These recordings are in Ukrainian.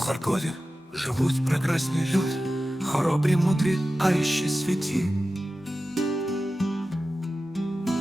Харкові живуть прекрасні люди, хоробрі, мудрі, а іще святі.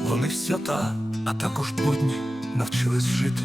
Вони свята, а також будні навчились жити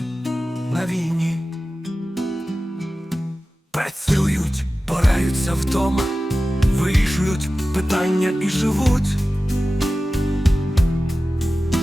на війні. Працюють, пораються вдома, вирішують питання і живуть.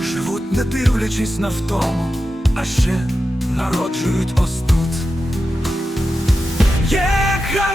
Живуть, не дивлячись на втому, а ще народжують. Є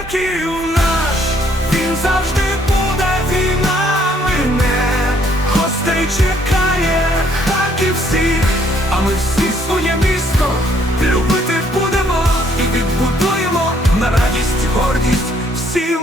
Харків наш, він завжди буде війна мине, гостей чекає Харків всіх, а ми всі своє місто любити будемо і відбудуємо на радість, гордість всім.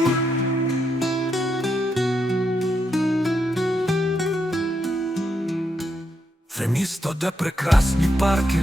Це місто, де прекрасні парки,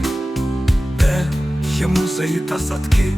де є музеї та садки.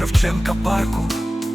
Шевченка парку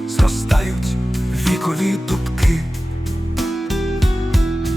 зростають вікові дубки.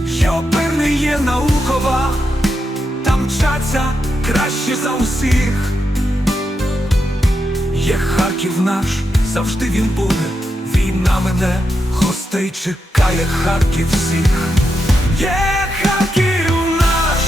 Є оперний, є наукова, там вчаться краще за усіх. Є Харків наш, завжди він буде, війна мене, гостей чекає Харків всіх. Є Харків наш,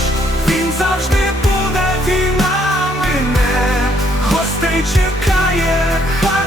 він завжди буде, війна мене, гостей чекає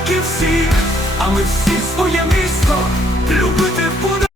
як і всіх, а ми всі своє місто любити буде.